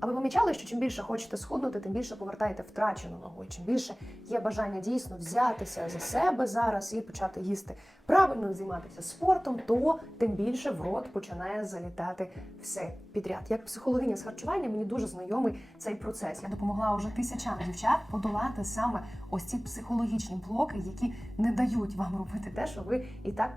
А ви помічали, що чим більше хочете схуднути, тим більше повертаєте втрачену ногу. Чим більше є бажання дійсно взятися за себе зараз і почати їсти правильно, займатися спортом, то тим більше в рот починає залітати все підряд. Як психологиня з харчування мені дуже знайомий цей процес. Я допомогла вже тисячам дівчат подолати саме ось ці психологічні блоки, які не дають вам робити те, що ви і так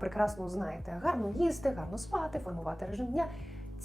прекрасно знаєте. Гарно їсти, гарно спати, формувати режим дня.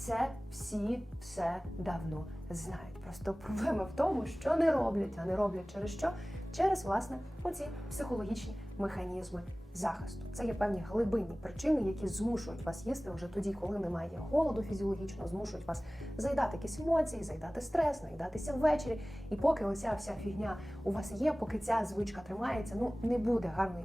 Це всі все давно знають. Просто проблема в тому, що не роблять, а не роблять через що? Через власне оці психологічні механізми захисту. Це є певні глибинні причини, які змушують вас їсти вже тоді, коли немає голоду фізіологічного, змушують вас заїдати якісь емоції, заїдати стрес, наїдатися ввечері. І поки оця вся фігня у вас є, поки ця звичка тримається, ну не буде гарної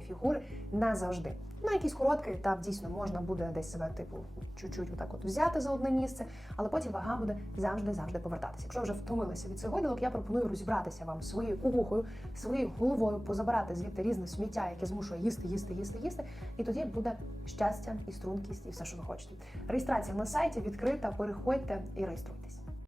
фігури назавжди. На якийсь короткий етап дійсно можна буде десь себе типу чуть-чуть отак от взяти за одне місце, але потім вага буде завжди завжди повертатися. Якщо вже втомилися від цих гойдалок, я пропоную розібратися вам своєю кукухою, своєю головою, позабирати звідти різне сміття, яке змушує їсти, їсти, їсти, їсти, і тоді буде щастя і стрункість, і все, що ви хочете. Реєстрація на сайті відкрита. Переходьте і реєструйтесь.